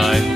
time.